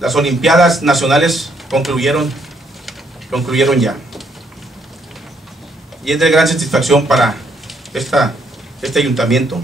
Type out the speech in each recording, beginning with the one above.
las Olimpiadas Nacionales concluyeron, concluyeron ya. Y es de gran satisfacción para esta, este ayuntamiento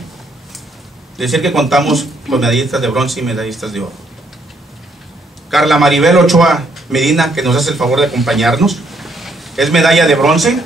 decir que contamos con medallistas de bronce y medallistas de oro. Carla Maribel Ochoa Medina, que nos hace el favor de acompañarnos, es medalla de bronce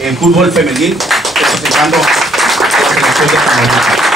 en fútbol femenil, representando la selección de.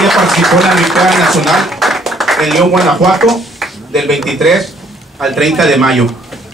Ella participó en la Olimpiada Nacional en León, Guanajuato, del 23 al 30 de mayo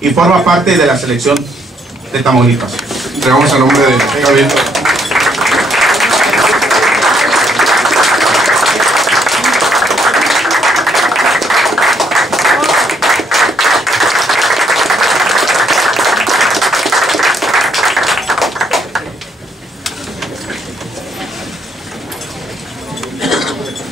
y forma parte de la selección de Tamaulipas. Entregamos al nombre de.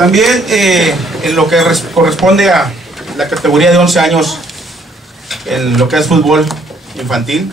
También eh, en lo que res- corresponde a la categoría de 11 años, en lo que es fútbol infantil,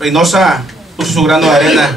Reynosa puso su grano de arena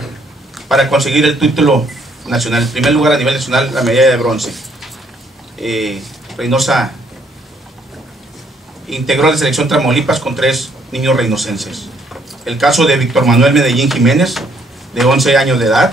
para conseguir el título nacional, el primer lugar a nivel nacional, la medalla de bronce. Eh, Reynosa integró la selección Tramaulipas con tres niños reinocenses. El caso de Víctor Manuel Medellín Jiménez, de 11 años de edad,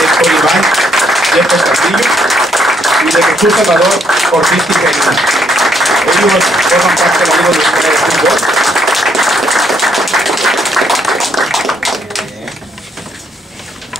Héctor Iván López Castillo y de Jesús Salvador Ortiz Tijerina. Ellos forman parte de la Liga de Fútbol.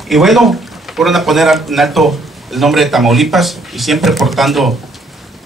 Y bueno, fueron a poner en alto el nombre de Tamaulipas y siempre portando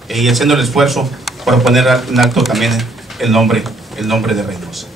eh, y haciendo el esfuerzo por poner en alto también el nombre, el nombre de Reynosa.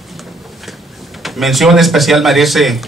Mención especial merece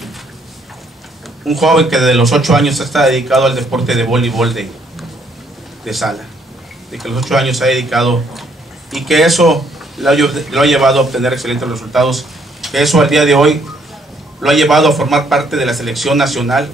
un joven que desde los 8 años está dedicado al deporte de voleibol de, de sala. De que los 8 años se ha dedicado y que eso lo ha, llevado a obtener excelentes resultados. Eso al día de hoy lo ha llevado a formar parte de la selección nacional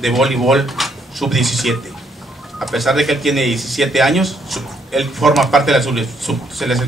de voleibol sub-17. A pesar de que él tiene 17 años, él forma parte de la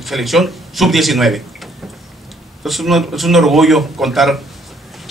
selección sub-19. Entonces es un orgullo contar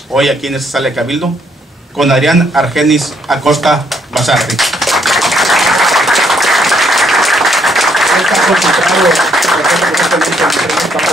hoy aquí en esta sala de Cabildo con Adrián Argenis Acosta Basarte.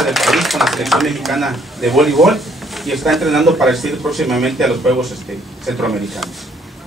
Del país con la selección mexicana de voleibol y está entrenando para asistir próximamente a los Juegos este, Centroamericanos.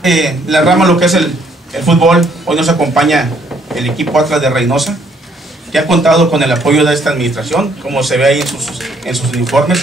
Eh, la rama lo que es el, el fútbol, hoy nos acompaña el equipo Atlas de Reynosa, que ha contado con el apoyo de esta administración, como se ve ahí en sus, en sus uniformes.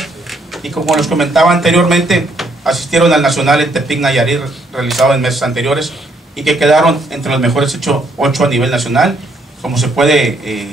Y como les comentaba anteriormente, asistieron al Nacional en Tepic Nayarit realizado en meses anteriores y que quedaron entre los mejores ocho, ocho a nivel nacional, como se puede eh,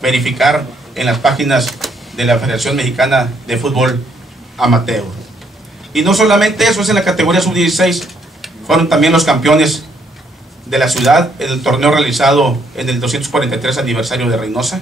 verificar en las páginas de la Federación Mexicana de Fútbol Amateur. Y no solamente eso, es en la categoría sub-16, fueron también los campeones de la ciudad en el torneo realizado en el 243 aniversario de Reynosa.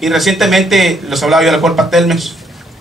Y recientemente les hablaba yo de la Copa Telmex.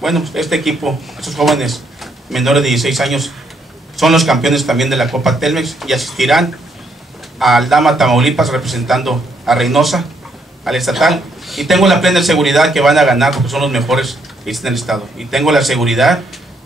Bueno, pues, este equipo, estos jóvenes menores de 16 años, son los campeones también de la Copa Telmex y asistirán al Dama Tamaulipas representando a Reynosa, al estatal. Y tengo la plena seguridad que van a ganar porque son los mejores que existen en el estado. Y tengo la seguridad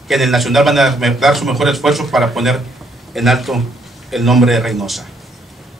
que en el nacional van a dar su mejor esfuerzo para poner en alto el nombre de Reynosa.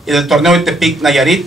En el torneo de Tepic Nayarit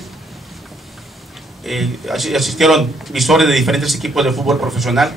eh, asi- asistieron visores de diferentes equipos de fútbol profesional.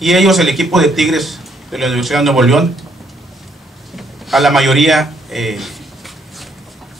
Y ellos, el equipo de Tigres de la Universidad de Nuevo León, a la mayoría eh,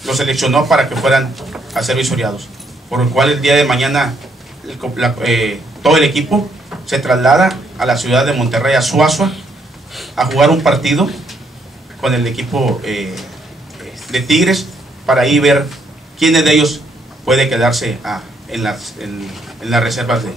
los seleccionó para que fueran a ser visoriados. Por lo cual el día de mañana eh, todo el equipo se traslada a la ciudad de Monterrey, a Suazua, a jugar un partido con el equipo eh, de Tigres para ahí ver quiénes de ellos puede quedarse ah, en, las, en las reservas de,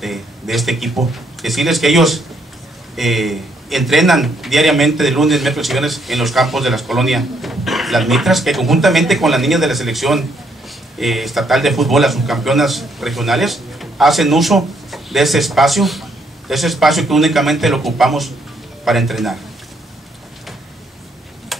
de- este equipo. Decirles que ellos eh, entrenan diariamente de lunes, miércoles y viernes en los campos de las colonias Las Mitras, que conjuntamente con las niñas de la selección eh, estatal de fútbol, las subcampeonas regionales, hacen uso de ese espacio, de ese espacio que únicamente lo ocupamos para entrenar.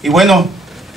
Y bueno,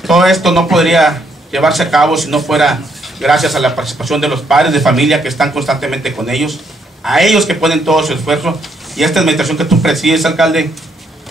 todo esto no podría llevarse a cabo si no fuera gracias a la participación de los padres de familia que están constantemente con ellos, a ellos que ponen todo su esfuerzo y esta administración que tú presides, alcalde,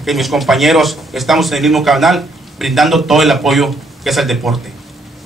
que mis compañeros estamos en el mismo canal brindando todo el apoyo que es el deporte.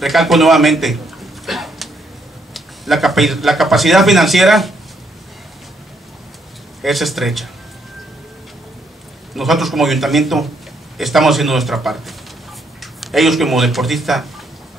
recalco nuevamente, la, la capacidad financiera es estrecha. Nosotros como ayuntamiento estamos haciendo nuestra parte. Ellos como deportistas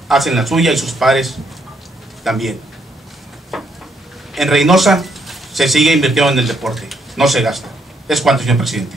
hacen la suya y sus padres también. En Reynosa se sigue invirtiendo en el deporte, no se gasta. Es cuanto, señor presidente.